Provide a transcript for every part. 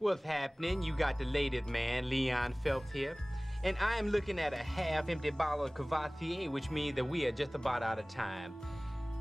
What's happening? You got the Ladies Man, Leon Phelps here. And I am looking at a half-empty bottle of Courvoisier, which means that we are just about out of time.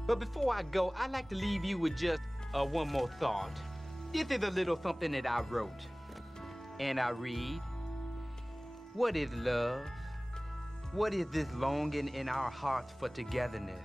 But before I go, I'd like to leave you with just uh, one more thought. This is a little something that I wrote. And I read, What is love? What is this longing in our hearts for togetherness?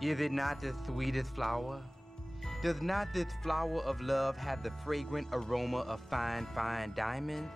Is it not the sweetest flower? Does not this flower of love have the fragrant aroma of fine, fine diamonds?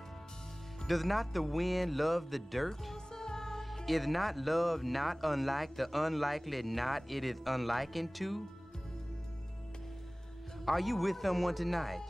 Does not the wind love the dirt? Is not love not unlike the unlikely knot it is unlikened to? Are you with someone tonight?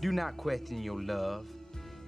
Do not question your love.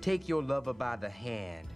Take your lover by the hand.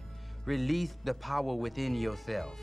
Release the power within yourself.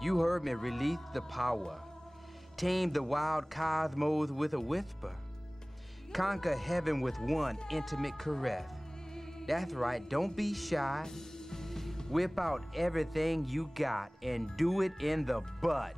You heard me, release the power. Tame the wild cosmos with a whisper. Conquer heaven with one intimate caress. That's right, don't be shy. Whip out everything you got and do it in the butt.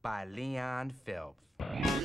By Leon Phelps.